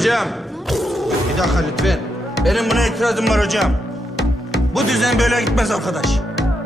Hocam. Bir dakika lütfen. Benim buna itirazım var hocam. Bu düzen böyle gitmez arkadaş.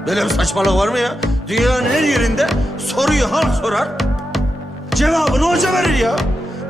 Böyle bir saçmalık var mı ya? Dünyanın her yerinde soruyu halk sorar. Cevabını hoca verir ya.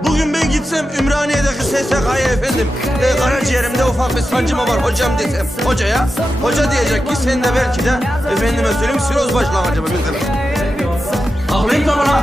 Bugün ben gitsem Ümraniye'deki SSK'ya efendim e, karaciğerimde ufak bir sancıma var hocam desem hocaya. Hoca diyecek ki sen de belki de efendime söyleyeyim siroz başlangıcı mı. Haklıyım tabii lan.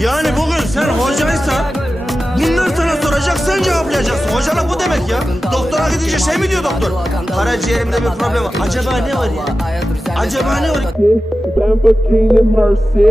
Yani bugün sen hocaysan bunlar sana soracak sen cevaplayacaksın. Hocalık bu demek ya. Doktora gidince şey mi diyor doktor? Karaciğerimde bir problem var. Acaba ne var ya? Acaba ne var? Lamborghini Mercy,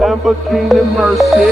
Lamborghini Mercy,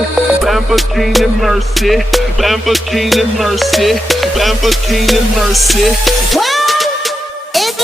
Lamborghini Mercy, Lamborghini Mercy, Lamborghini Mercy. If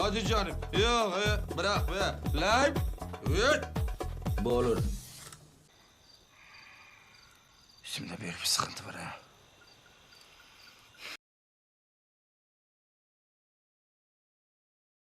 Hadi canım. Yok, e, bırak be. Lan. Yok. Bu olur. Şimdi büyük bir sıkıntı var ha.